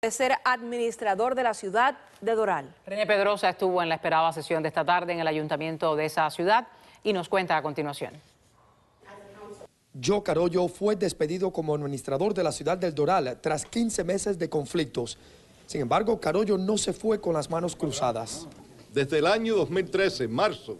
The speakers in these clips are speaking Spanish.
de ser administrador de la ciudad de Doral. René Pedrosa estuvo en la esperada sesión de esta tarde en el ayuntamiento de esa ciudad y nos cuenta a continuación. Joe Carollo fue despedido como administrador de la ciudad del Doral tras 15 meses de conflictos. Sin embargo, Carollo no se fue con las manos cruzadas. Desde el año 2013, en marzo,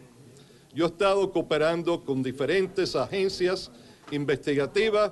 yo he estado cooperando con diferentes agencias investigativas,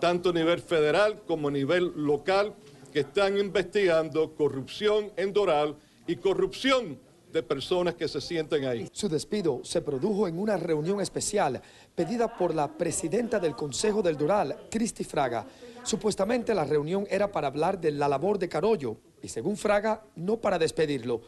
tanto a nivel federal como a nivel local, que están investigando corrupción en Doral y corrupción de personas que se sienten ahí. Su despido se produjo en una reunión especial pedida por la presidenta del Consejo del Doral, Cristi Fraga. Supuestamente la reunión era para hablar de la labor de Carollo y según Fraga, no para despedirlo.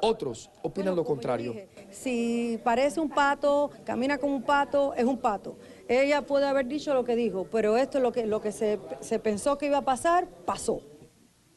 Otros opinan lo contrario. si parece un pato, camina como un pato, es un pato. Ella puede haber dicho lo que dijo, pero esto es lo que, lo que se, se pensó que iba a pasar, pasó.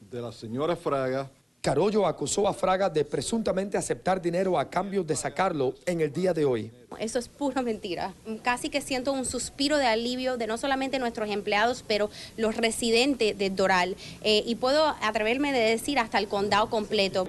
De la señora Fraga Carollo acusó a Fraga de presuntamente aceptar dinero a cambio de sacarlo en el día de hoy. Eso es pura mentira. Casi que siento un suspiro de alivio de no solamente nuestros empleados, pero los residentes de Doral. Eh, y puedo atreverme de decir hasta el condado completo.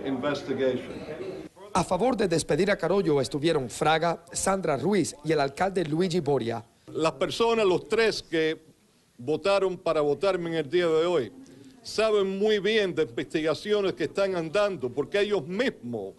A favor de despedir a Carollo estuvieron Fraga, Sandra Ruiz y el alcalde Luigi Boria. Las personas, los tres que votaron para votarme en el día de hoy, saben muy bien de investigaciones que están andando, porque ellos mismos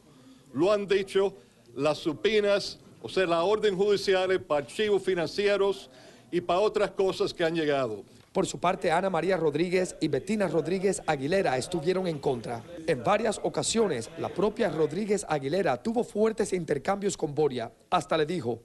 lo han dicho, las supinas, o sea, la orden judicial para archivos financieros y para otras cosas que han llegado. Por su parte, Ana María Rodríguez y Bettina Rodríguez Aguilera estuvieron en contra. En varias ocasiones, la propia Rodríguez Aguilera tuvo fuertes intercambios con Boria. Hasta le dijo,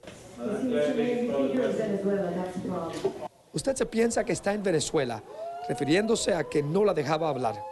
usted se piensa que está en Venezuela, refiriéndose a que no la dejaba hablar.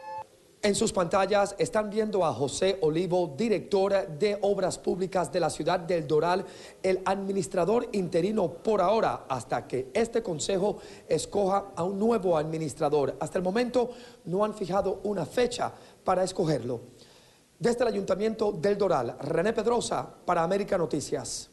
En sus pantallas están viendo a José Olivo, director de Obras Públicas de la ciudad del Doral, el administrador interino por ahora, hasta que este consejo escoja a un nuevo administrador. Hasta el momento no han fijado una fecha para escogerlo. Desde el Ayuntamiento del Doral, René Pedrosa para América Noticias.